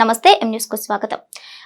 నమస్తే ఎం న్యూస్కు స్వాగతం.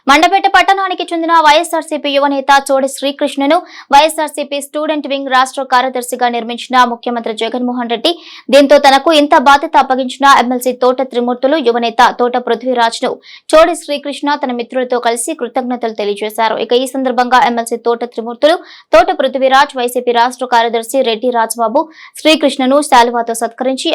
మండపేట పట్టణానికి చెందిన వైఎస్ఆర్సీపీ యువనేత చోడి శ్రీకృష్ణను వైఎస్ఆర్సీపీ స్టూడెంట్ వింగ్ రాష్ట్ర కార్యదర్శిగా నిర్మించిన ముఖ్యమంత్రి జగన్మోహన్ రెడ్డి దీంతో తనకు ఇంత బాధ్యత అప్పగించిన ఎమ్మెల్సీ తోట త్రిమూర్తులు యువనేత తోట పృథ్వీరాజ్ను చోడి శ్రీకృష్ణ తన మిత్రులతో కలిసి కృతజ్ఞతలు తెలియజేశారు. ఇక ఈ సందర్భంగా ఎమ్మెల్సీ తోట త్రిమూర్తులు తోట పృథ్వీరాజ్ వైసీపీ రాష్ట్ర కార్యదర్శి రెడ్డి రాజ్బాబు శ్రీకృష్ణను శాలువాతో సత్కరించి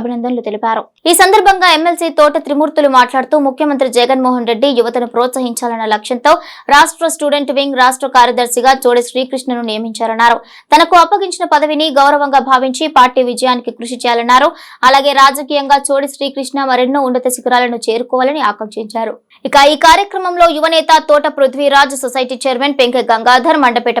అభినందనలు తెలిపారు. ఈ సందర్భంగా ఎమ్మెల్సీ తోట త్రిమూర్తులు మాట్లాడుతూ ముఖ్యమంత్రి జగన్ జగన్మోహన్ రెడ్డి యువతను ప్రోత్సహించాలన్న లక్ష్యంతో రాష్ట్ర స్టూడెంట్ వింగ్ రాష్ట్ర కార్యదర్శిగా చోడి శ్రీకృష్ణను నియమించారన్నారు. తనకు అప్పగించిన పదవిని గౌరవంగా భావించి పార్టీ విజయానికి కృషి చేయాలన్నారు. అలాగే రాజకీయంగా చోడి శ్రీకృష్ణ మరెన్నో ఉన్నత శిఖరాలను చేరుకోవాలని ఆకాంక్షించారు. ఇక ఈ కార్యక్రమంలో యువనేత తోట పృథ్వీరాజ్ సొసైటీ చైర్మన్ పెంకె గంగాధర్ మండపేట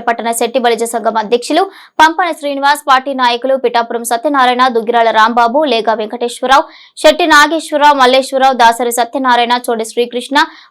పట్టణ శెట్టి బలిజ సంఘం అధ్యక్షులు పంపన శ్రీనివాస్ పార్టీ నాయకులు పిఠాపురం సత్యనారాయణ దుగ్గిరాల రాంబాబు లేగా వెంకటేశ్వరరావు శెట్టి నాగేశ్వరరావు మల్లేశ్వరరావు దాసరి సత్యనారాయణ చోడి శ్రీకృష్ణ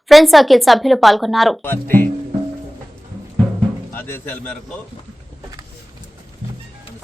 ఫ్రెండ్స్ సర్కిల్ సభ్యులు పాల్గొన్నారు. పార్టీ ఆదేశాల మేరకు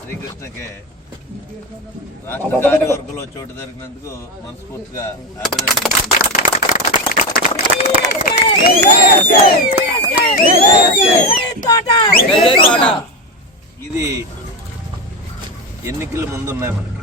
శ్రీకృష్ణకే శ్రీకృష్ణకి రాష్ట్ర కార్యవర్గంలో చోటు జరిగినందుకు మనస్ఫూర్తిగా అభినందన ఇది ఎన్నికల ముందున్నాయి మనకి.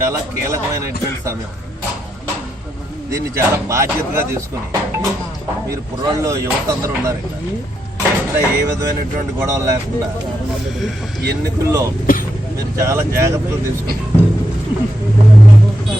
చాలా కీలకమైనటువంటి సమయం. దీన్ని చాలా బాధ్యతగా తీసుకుని మీరు పుర్రాల్లో యువత అందరూ ఉన్నారు ఇక్కడ. ఇక్కడ ఏ విధమైనటువంటి గొడవలు లేకుండా ఎన్నికల్లో మీరు చాలా జాగ్రత్తలు తీసుకుని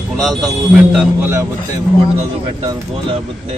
కులాలు తగులు పెట్టానుకో లేకపోతే ఇంకోటి తగులు పెట్టానుకో లేకపోతే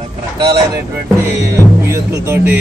రకరకాలైనటువంటి కుయ్యతులతోటి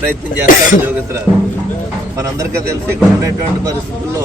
ప్రయత్నం చేస్తారు యోగితురాలు మనందరికీ తెలిసి ఇక్కడ ఉండేటువంటి పరిస్థితుల్లో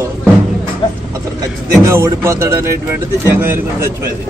అతను ఖచ్చితంగా ఓడిపోతాడు అనేటువంటిది జగన్ ఎరుగుని చచ్చిపోయింది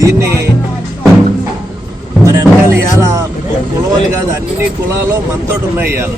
దీన్ని మరి వెనకాల ఇవాళ కులాలు కాదు అన్ని కులాలు మనతోటి ఉన్నాయి ఇవాళ.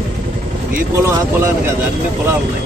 ఈ కులం ఆ కులాన్ని కాదు అన్ని కులాలు ఉన్నాయి.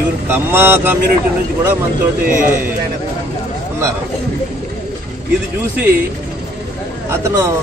ఈవెన్ కమ్మ కమ్యూనిటీ నుంచి కూడా మనతోటి ఉన్నారు. ఇది చూసి అతను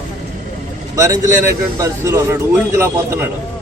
భరించలేనటువంటి పరిస్థితుల్లో ఉన్నాడు ఊహించలేకపోతున్నాడు.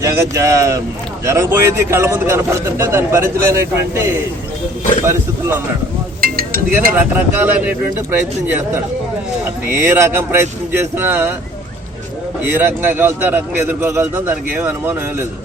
జగ జ- జరగబోయేది కళ్ళ ముందు కనపడుతుంటే దాన్ని భరించలేనటువంటి పరిస్థితుల్లో ఉన్నాడు. అందుకని రకరకాలైనటువంటి ప్రయత్నం చేస్తాడు. అతను ఏ రకం ప్రయత్నం చేసినా ఏ రకంగా కావాలితే రకంగా ఎదుర్కోగలుగుతాం దానికి ఏమి అనుమానం ఏం లేదు.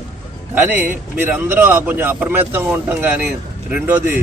కానీ మీరందరూ ఆ కొంచెం అప్రమత్తంగా ఉంటాం కానీ రెండోది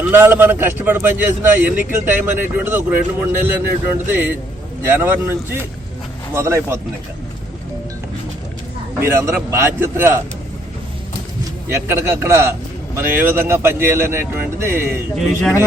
ఎన్నాళ్ళు మనం కష్టపడి పనిచేసిన ఎన్నికల టైం అనేటువంటిది ఒక రెండు మూడు నెలలు అనేటువంటిది జనవరి నుంచి మొదలైపోతుంది ఇంకా. మీరందరూ బాధ్యతగా ఎక్కడికక్కడ మనం ఏ విధంగా పనిచేయాలనేటువంటిది చూసుకుని-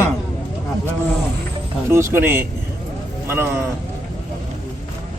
చూసుకుని మనం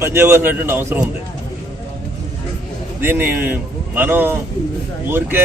పనిచేయవలసినటువంటి అవసరం ఉంది. దీన్ని మనం ఊరికే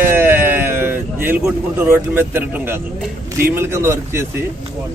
జైలు కొట్టుకుంటూ రోడ్ల మీద తిరగటం కాదు. టీముల కింద వర్క్ చేసి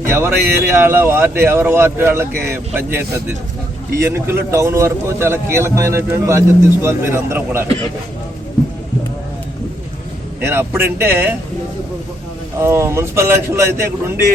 ఎవరి ఏరియాల వార్డు ఎవరి వార్డు వాళ్ళకి పనిచేస్తుంది ఈ ఎన్నికలు టౌన్ వరకు చాలా కీలకమైనటువంటి బాధ్యత తీసుకోవాలి మీరు అందరూ కూడా. నేను అప్పుడంటే మున్సిపల్ ఎలక్షన్లో అయితే ఇక్కడ ఉండి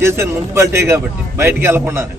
చేశాను మున్సిపాలిటీ కాబట్టి బయటికి వెళ్ళకుండానే.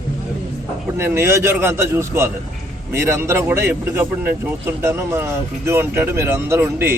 ఇప్పుడు నేను నియోజకవర్గం అంతా చూసుకోవాలి. మీరందరూ కూడా ఎప్పటికప్పుడు నేను చూస్తుంటాను మా శుద్ధి ఉంటాడు మీరు అందరూ ఉండి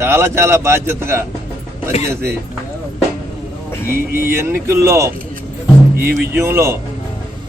చాలా చాలా బాధ్యతగా పనిచేసి ఈ ఈ ఎన్నికల్లో ఈ విజయంలో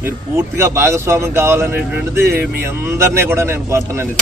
మీరు పూర్తిగా భాగస్వామ్యం కావాలనేటువంటిది మీ అందరినీ కూడా నేను కోరుతున్నాను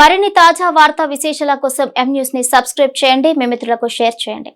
మరిన్ని తాజా వార్తా విశేషాల కోసం ఎం న్యూస్ని సబ్స్క్రైబ్ చేయండి. మీ మిత్రులకు షేర్ చేయండి.